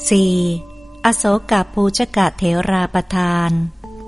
4. อโศกปูชกะเถราประทาน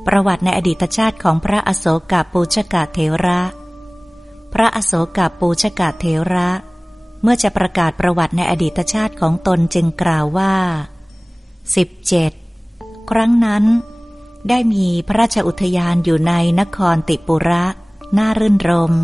ประวัติในอดีตชาติของพระอโศกปูชกะเถระ พระอโศกปูชกะเถระ เมื่อจะประกาศประวัติในอดีตชาติของตนจึงกล่าวว่า 17. ครั้งนั้น ได้มีพระราชอุทยานอยู่ในนครติปุระน่ารื่นรม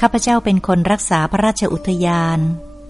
ข้าพเจ้าเป็นคนรักษาพระราชอุทยาน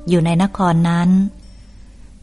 อยู่ในนครนั้น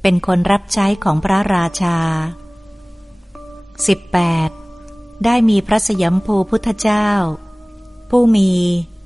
เป็นคนรับใช้ของพระราชา 18. ได้มีพระสยมภูพุทธเจ้า ผู้มี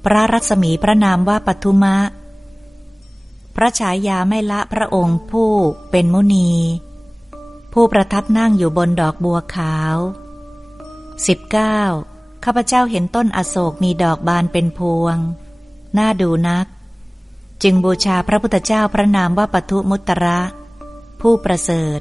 พระรัศมีพระนามว่าปัทุมะ พระฉายาไม่ละพระองค์ผู้เป็นมุนี ผู้ประทับนั่งอยู่บนดอกบัวขาว 19. ข้าพเจ้าเห็นต้นอโศกมีดอกบานเป็นพวง น่าดูนัก จึงบูชาพระพุทธเจ้าพระนามว่าปทุมุตระ ผู้ประเสริฐ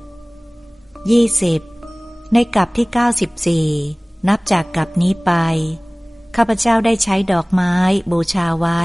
20. ในกับที่ 94 นับจากกับนี้ไป ข้าพเจ้าได้ใช้ดอกไม้บูชาไว้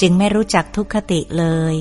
จึงไม่รู้จักทุกขติเลย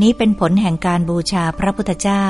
นี้เป็นผลแห่งการบูชาพระพุทธเจ้า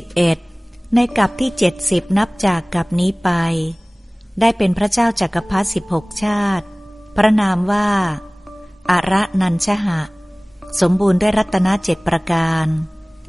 21. ในกับที่ 70 นับจากกับนี้ไป ได้เป็นพระเจ้าจากักรพรรดิสิบหกชาติ พระนามว่าอาระนันชหะ สมบูรณ์ด้วยรัตนเจ็ดประการ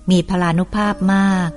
มีพลานุภาพมาก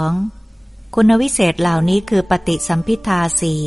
22. คุณวิเศษเหล่านี้คือปฏิสัมพิทาสี่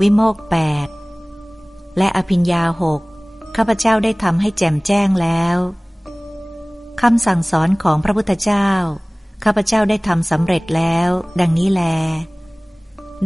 วิโมกแปดและอภิญญาหกข้าพเจ้าได้ทำให้แจ่มแจ้งแล้วคำสั่งสอนของพระพุทธเจ้า ข้าพเจ้าได้ทำสำเร็จแล้ว ดังนี้แล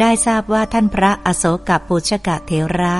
ได้ทราบว่าท่านพระอโศกปุชกะเทระ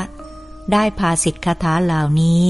ได้พาสิทธิคาถาเหล่านี้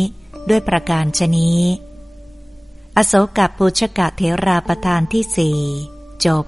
ด้วยประการชนี้ อโศกับปุชกะเทราประธานที่สี่จบ